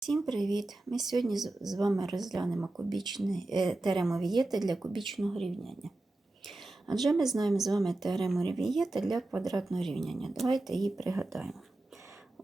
Всім привіт! Ми сьогодні з вами розглянемо кубічний, е, теорему Вієта для кубічного рівняння. Адже ми знаємо з вами теорему Вієта для квадратного рівняння. Давайте її пригадаємо.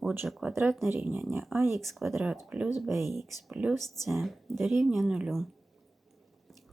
Отже, квадратне рівняння ax квадрат плюс bx плюс c дорівнює нулю.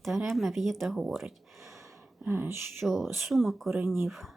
Теорема Вієта говорить, е, що сума коренів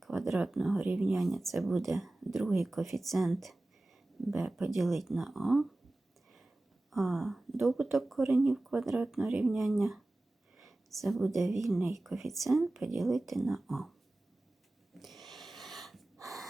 квадратного рівняння це буде другий коефіцієнт b поділити на а, а добуток коренів квадратного рівняння це буде вільний коефіцієнт поділити на а.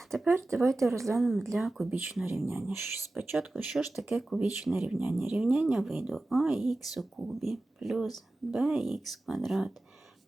Тепер давайте розглянемо для кубічного рівняння. Спочатку, що ж таке кубічне рівняння? Рівняння виду ax у кубі плюс bx квадрат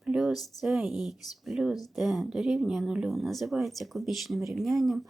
плюс cx плюс d дорівнює нулю називається кубічним рівнянням.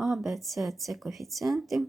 А, Б, С це коефіцієнти.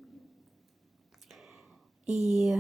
І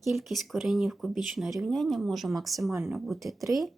кількість коренів кубічного рівняння може максимально бути 3,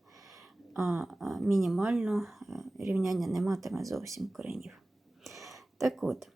а мінімально рівняння не матиме зовсім коренів. Так от,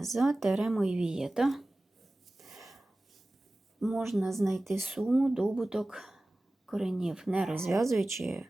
за теоремою Вієта можна знайти суму добуток коренів, не розв'язуючи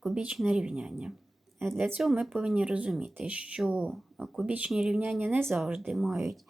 кубічне рівняння. Для цього ми повинні розуміти, що кубічні рівняння не завжди мають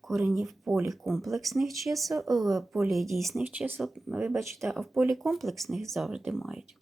корені в полі комплексних чисел, в полі дійсних чисел, вибачте, а в полі комплексних завжди мають.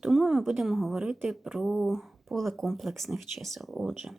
Тому ми будемо говорити про поле комплексних чисел. Отже,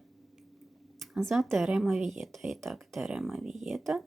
за теорема Вієта. І так, теорема Вієта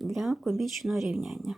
для кубічного рівняння.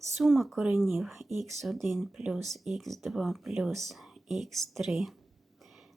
Сума коренів х1 плюс х2 плюс х3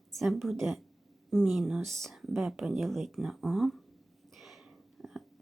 це буде мінус b поділити на а.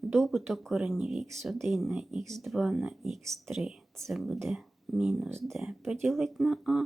Добуток коренів х1 на х2 на х3 це буде мінус d поділити на а.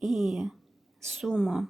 І сума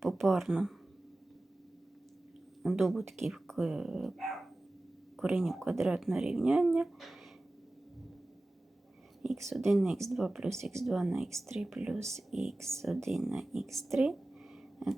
попарно добутків коренів квадратного рівняння х1 на х2 плюс х2 на х3 плюс х1 на х3.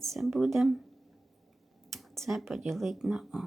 Це буде це поділити на А.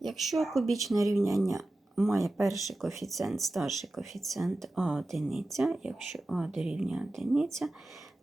Якщо кубічне рівняння має перший коефіцієнт, старший коефіцієнт А одиниця, якщо А дорівнює одиниця,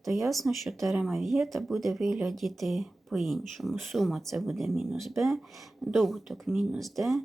то ясно, що теорема Вієта буде виглядіти по-іншому. Сума це буде мінус b, добуток мінус d,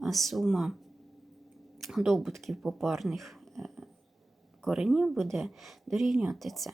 а сума добутків попарних е, коренів буде дорівнювати це.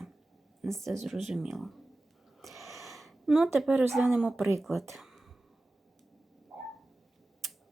Це зрозуміло. Ну, тепер розглянемо приклад.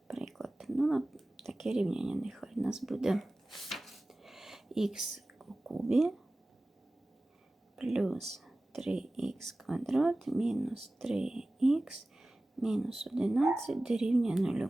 Приклад. Ну, таке рівняння нехай у нас буде х у кубі плюс 3х квадрат мінус 3х мінус 11 дорівнює 0.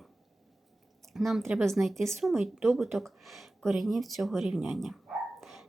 Нам треба знайти суму і добуток коренів цього рівняння.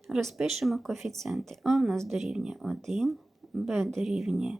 Розпишемо коефіцієнти. А в нас дорівнює 1, Б дорівнює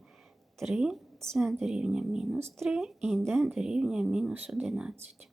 3, С дорівнює мінус 3 і Д дорівнює мінус 11.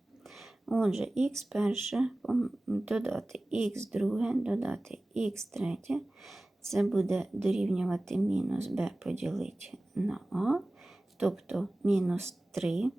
Отже, х перше додати х друге, додати х третє. Це буде дорівнювати мінус b поділити на А, тобто мінус 3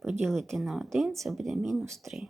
поділити на 1, це буде мінус 3.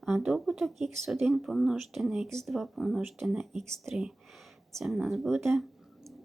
А добуток х1 помножити на х2 помножити на х3. Це в нас буде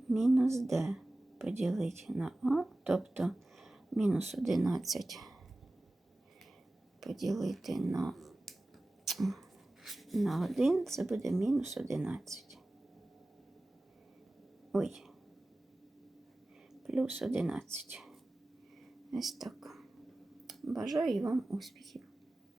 мінус d поділити на А, тобто мінус 11 поділити на на 1, це буде мінус 11. Ой, плюс 11. Ось так. Бажаю вам успіхів!